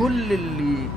كل اللي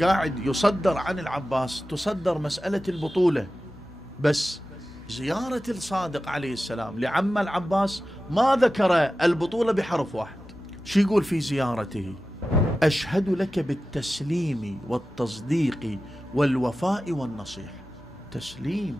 قاعد يصدر عن العباس تصدر مسألة البطولة. بس زيارة الصادق عليه السلام لعم العباس ما ذكر البطولة بحرف واحد. شو يقول في زيارته؟ أشهد لك بالتسليم والتصديق والوفاء والنصيحة تسليم.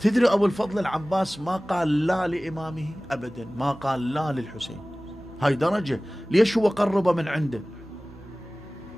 تدري أبو الفضل العباس ما قال لا لإمامه أبدا ما قال لا للحسين. هاي درجة. ليش هو قرب من عنده؟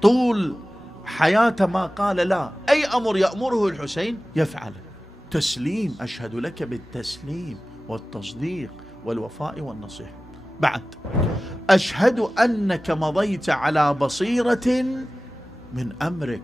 طول حياته ما قال لا. أي أمر يأمره الحسين؟ يفعله تسليم أشهد لك بالتسليم والتصديق والوفاء والنصيحة بعد. أشهد أنك مضيت على بصيرة من أمرك.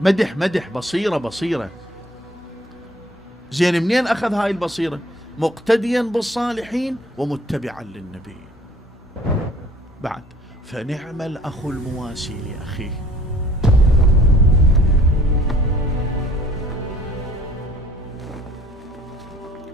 مدح مدح بصيرة بصيرة. زين منين أخذ هاي البصيرة؟ مقتديا بالصالحين ومتبعا للنبي. بعد. فنعم الأخ المواسي لأخيه.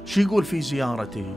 شو يقول في زيارته؟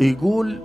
يقول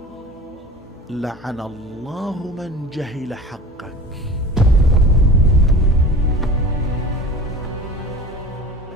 لعن الله من جهل حقك.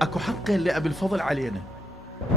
أكو حقين لأبي الفضل علينا.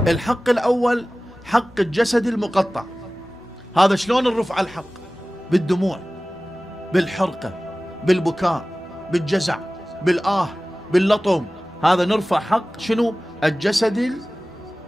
الحق الأول حق الجسد المقطع. هذا شلون نرفع الحق؟ بالدموع. بالحرقة بالبكاء بالجزع بالآه باللطم. هذا نرفع حق شنو؟ الجسد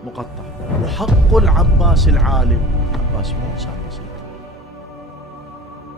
المقطع. وحق العباس العالم. العباس مو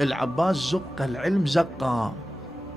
العباس زق العلم زقا.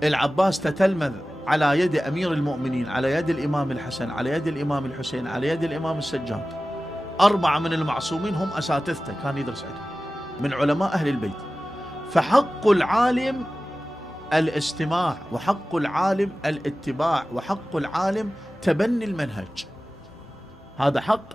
العباس تتلمذ على يد أمير المؤمنين على يد الإمام الحسن على يد الإمام الحسين على يد الإمام السجاد. أربعة من المعصومين هم أساتذته كان يدرس عندهم. من علماء أهل البيت. فحق العالم الاستماع وحق العالم الاتباع وحق العالم تبني المنهج. هذا حق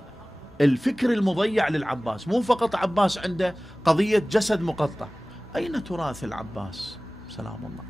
الفكر المضيع للعباس مو فقط عباس عنده قضية جسد مقطع. أين تراث العباس؟ سلام الله.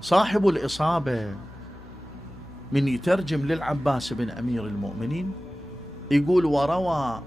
صاحب الإصابة من يترجم للعباس بن أمير المؤمنين يقول وروى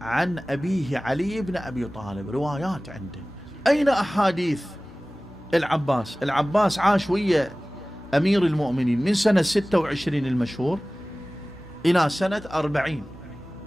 عن أبيه علي بن أبي طالب روايات عنده. أين أحاديث العباس؟ العباس عاش ويا أمير المؤمنين من سنة 26 المشهور إلى سنة 40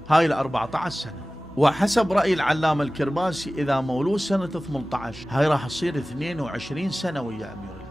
هاي ال 14 سنة. وحسب رأي العلامة الكرباسي إذا مولود سنة 18 هاي راح تصير 22 سنة ويا أمير المؤمنين.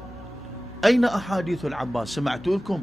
أين أحاديث العباس؟ سمعتوا لكم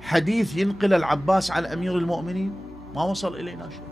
حديث ينقل العباس عن أمير المؤمنين؟ ما وصل إلينا شيء.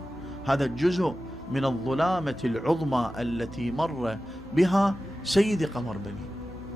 هذا جزء من الظلامة العظمى التي مر بها سيد قمر بني.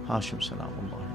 هاشم سلام الله عليه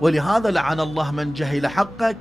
ولهذا لعن الله من جهل حقك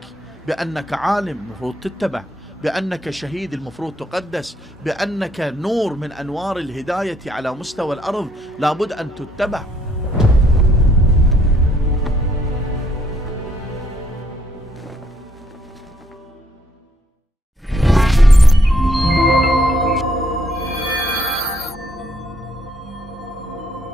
بأنك عالم المفروض تتبع بأنك شهيد المفروض تقدس بأنك نور من أنوار الهداية على مستوى الأرض لابد أن تتبع.